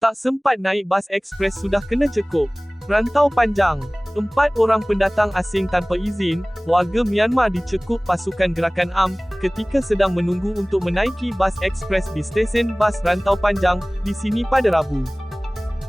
Tak sempat naik bas ekspres sudah kena cekup. Rantau panjang. Empat orang pendatang asing tanpa izin, warga Myanmar dicekup pasukan gerakan AM, ketika sedang menunggu untuk menaiki bas ekspres di stesen bas Rantau Panjang, di sini pada Rabu.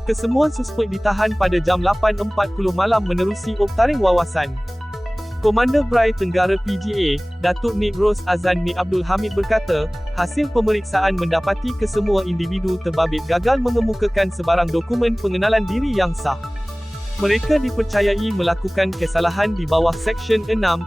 Kesemua suspek ditahan pada jam 8.40 malam menerusi oktaring wawasan. Komander Brai Tenggara PGA, Datuk Nik Ros Azan Nik Abdul Hamid berkata, hasil pemeriksaan mendapati kesemua individu terbabit gagal mengemukakan sebarang dokumen pengenalan diri yang sah. Mereka dipercayai melakukan kesalahan di bawah Seksyen 6, 1,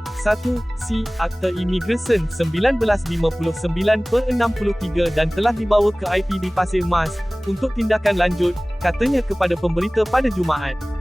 C, Akta Imigresen 1959 per 63 dan telah dibawa ke IPD Pasir Mas, untuk tindakan lanjut, katanya kepada pemberita pada Jumaat.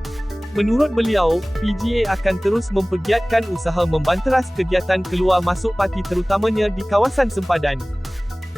Menurut beliau, PGA akan terus mempergiatkan usaha membanteras kegiatan keluar masuk parti terutamanya di kawasan sempadan.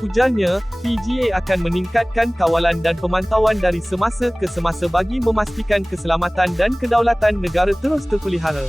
Ujarnya, PGA akan meningkatkan kawalan dan pemantauan dari semasa ke semasa bagi memastikan keselamatan dan kedaulatan negara terus terpelihara.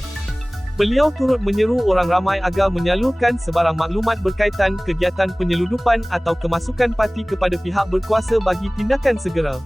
Beliau turut menyeru orang ramai agar menyalurkan sebarang maklumat berkaitan kegiatan penyeludupan atau kemasukan parti kepada pihak berkuasa bagi tindakan segera.